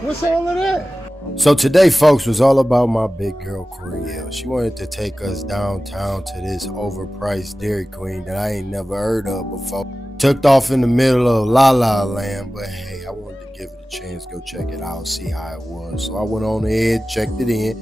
What's all of that? So today, folks, was all about my big girl Coriel. She wanted to take us downtown to this overpriced Dairy Queen that I ain't never heard of before. Took off in the middle of La La Land, but hey, I wanted to give it a chance, go check it out, see how it was. So I went on ahead, checked it in.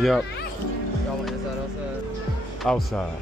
Yep, Y'all want inside outside? outside.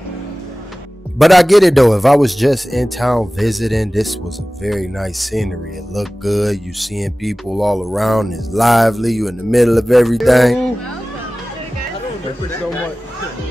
But I get it though. If I was just in town visiting, this was a very nice scenery. It looked good. You seeing people all around. It's lively. You in the middle of everything.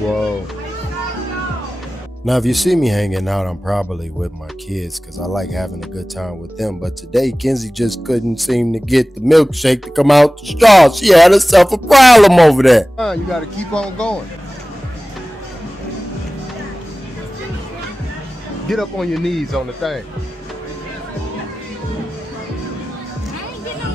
Whoa. Now, if you see me hanging out, I'm probably with my kids because I like having a good time with them. But today, Kenzie just couldn't seem to get the milkshake to come out the straw. She had herself a problem over there. Uh, you gotta keep on going. Get up on your knees on the thing.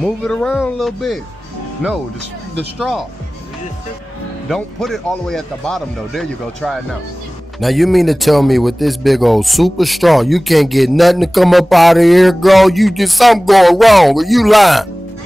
Move it around a little bit. No, the, the straw. Don't put it all the way at the bottom though. There you go. Try it now. Now, you mean to tell me with this big old super straw, you can't get nothing to come up out of here, girl? You just something going wrong. Or you lying?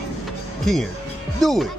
Ken, do it.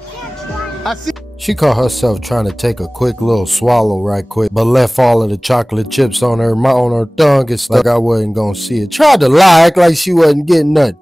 I see. She caught herself trying to take a quick little swallow right quick, but left all of the chocolate chips on her mouth, on her tongue and stuff. Like I wasn't gonna see it. Tried to lie, act like she wasn't getting nothing.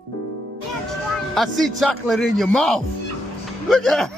I see chocolate in your mouth. Look at.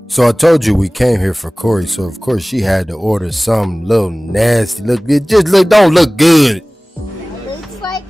So I told you we came here for Corey, so of course she had to order some little nasty. Look, it just look don't look good. Looks like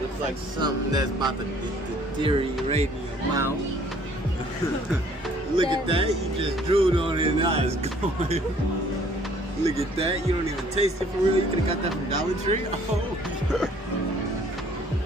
Looks like something that's about to de- deteriorate in your mouth. Look at that, you just drooled on it and now it's going. Look at that, you don't even taste it for real. You could have got that from Dollar Tree. Oh,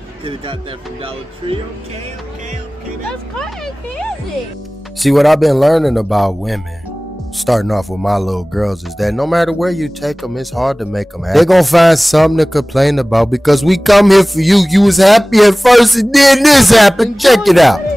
you could have got that from Dollar Tree. Okay, okay, okay. that's cotton candy. See what I've been learning about women, starting off with my little girls, is that no matter where you take them, it's hard to make them happy. They're gonna find something to complain about because we come here for you. You was happy at first, and then this happened. Check it out.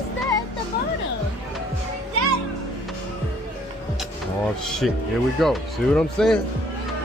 Oh shit. Here we go. See what I'm saying?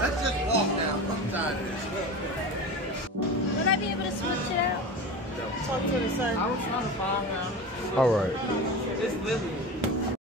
Let's just walk now. I'm tired of this. would I be able to switch it out? Talk to the sun. I was trying to find out. All right. It's Lily.